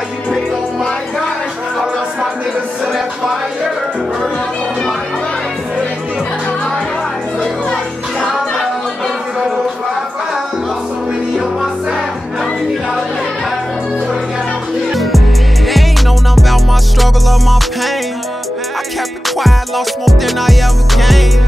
why you on my guys. I lost my niggas to that fire. Burn on my about my struggle or my pain. I kept it quiet, lost more than I ever gained.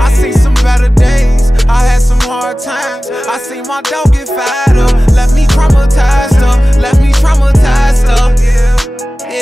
I seen some better days, I had some hard times. I seen my dog get up, left me traumatized up, left me traumatized.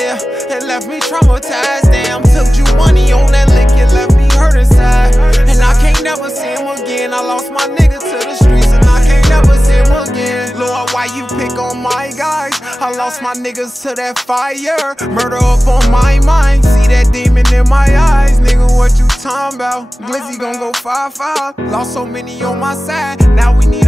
Yeah, it left me traumatized. Damn, took you money on that lick, it left me hurt inside. And I can't never see him again. I lost my nigga to the streets, and I can't never see him again. Lord, why you pick on my guys? I lost my niggas to that fire. Murder up on my mind. See that demon in my eyes, nigga. What you talking about? Glizzy gon' go 5-5. Lost so many on my side. Now we need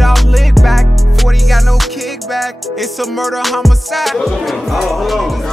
our lick back. 40 got no kickback. It's a murder homicide. Oh, hold on.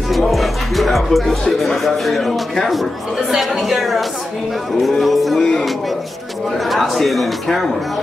Crazy. You gotta put this shit in the goddamn camera. It's The 70 girls. Ooh, wee. I see it in the camera. I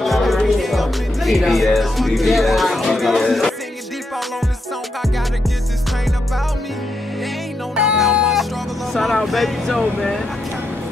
my struggle. or Shout out Baby pain. Joe, man.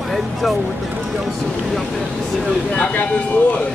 Baby Joe with the video shoot. We up there for sale. I got this water.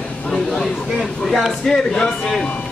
You gotta scan it, Gus.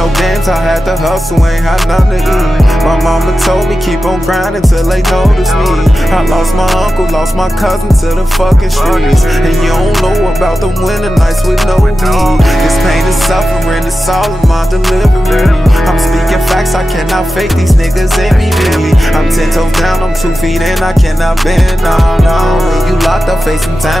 no games, I had to hustle, ain't had nothing to eat. My mama told me keep on grinding till they notice me. I lost my uncle, lost my cousin to the fucking streets. And you don't know about the winter nights with no heat. This pain and suffering, it's all in my delivery. I'm speaking facts, I cannot fake these niggas envy me. I'm ten toes down, I'm two feet in, I cannot bend. No, no, when you locked up facing time,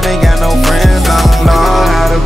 ain't got no friends.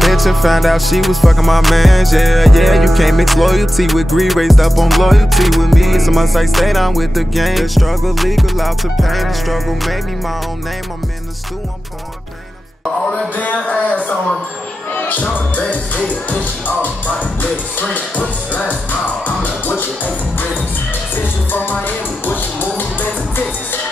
Bitch and found out she was fucking my man. Yeah, yeah, you can't mix loyalty with greed, raised up on loyalty with me. So much I stay down with the game. The struggle legal out to pain. The struggle made me my own name. I'm in the stew, I'm pouring pain. All that damn ass on her. Short legs, head, she all my legs. Friend,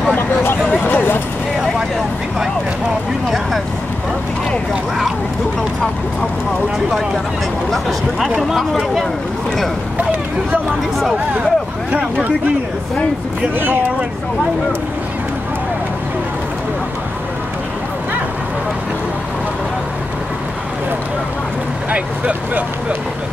the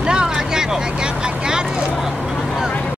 No, I got, I got, I got it.